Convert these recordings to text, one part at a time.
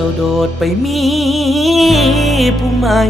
เจ้าโดดไปมีผู้ใหม่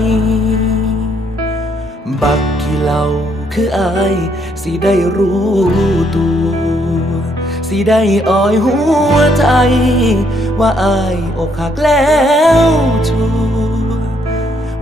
บักขี้เหล่าคืออายสิได้รู้ตัว สิได้อ่อยหัวใจ ว่าอายอกหักแล้วชัว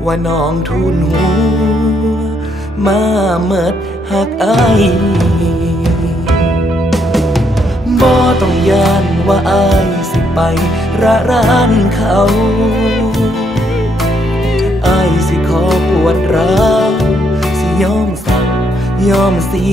ว่าน้องทุนหัว มาเมิดหักอายบ่ต้องยานว่าอายสิ ไประรานเขาอายสิขอปวดร้าวสิยอมเศร้ายอมเสี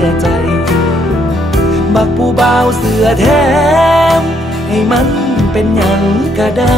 ยใจ บักผู้บ่าวเสือแถม ให้มันเป็นหยังก็ได้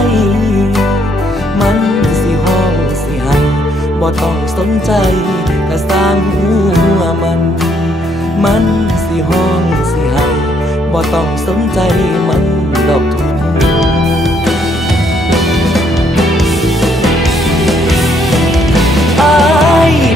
มันสิห้องสิให้บ่ต้องสนใจก็สร้างหัวมัน มันสิห้องสิให้บ่ต้องสนใจมันดอกทุ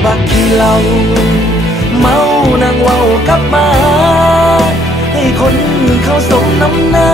บักขี้เหล่าเมานั่งเว้ากลับมา ให้คนเขาสมน้ำหน้า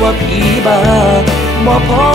ว่าผีบาบ่พอ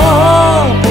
ป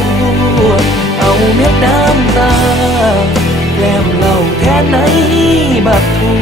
วดเอาเม็ดน้ำตาแกล้มเหล่าแทนไหนบักทู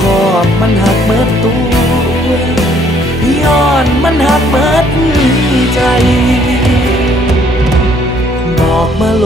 ขอบมันหักเมิดตัวย้อนมันหักเมิดใจ บอกมาโล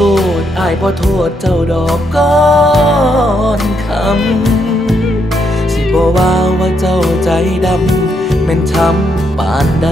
บ่โทษเจ้าดอกก้อนคำ สิบ่ว่าว่าเจ้าใจดำแม่นช้ำปานใด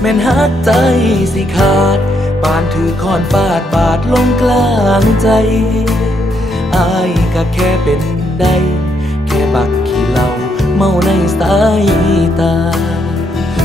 แม่นหักใจสิขาด ปานถือคอนฟาดบาดลงกลางใจอายก็แค่เป็นได้ แค่บักขี้เหล่าเมาในสายตา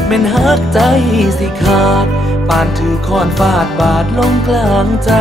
แม่นหักใจสิขาด ปานถือค้อนฟาดบาดลงกลางใจ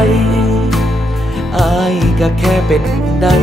อายก็แค่เป็นได้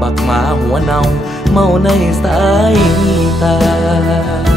ปักหมาหัวเนาเมาในสายตา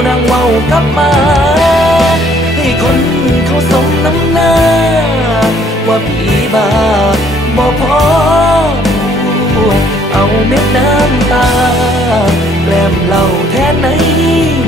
มานั่งเว้ากลับมา ให้คนเขาสมน้ำหน้า ว่าผีบาบ่พอปวดเอาเม็ดน้ำตาแกล้มเหล่าแทนไหน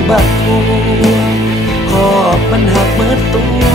บักทัวขอบมันหักเมิดตัว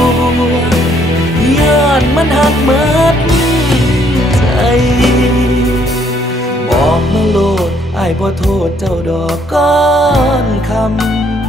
ย้อนมันหักเมิดใจบอกมาโลดไอายบ่โทษเจ้าดอกก้อนคำ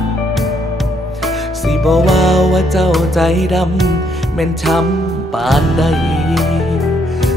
สิบ่ว่าว่าเจ้าใจดำแม่นช้ำปานใด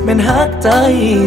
แม่นหักใจ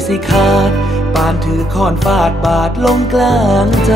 สิขาด ปานถือค้อนฟาดบาดลงกลางใจ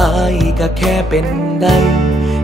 อายก็แค่เป็นได้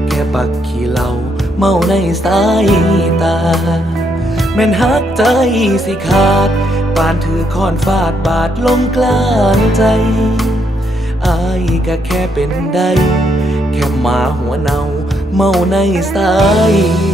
แค่ปักขี้เหล่าเมาในสายตา แม่นหักใจสิขาด ปานถือค้อนฟาดบาดลงกลางใจอายก็แค่เป็นได้ แค่หมาหัวเนาเมาในสายตา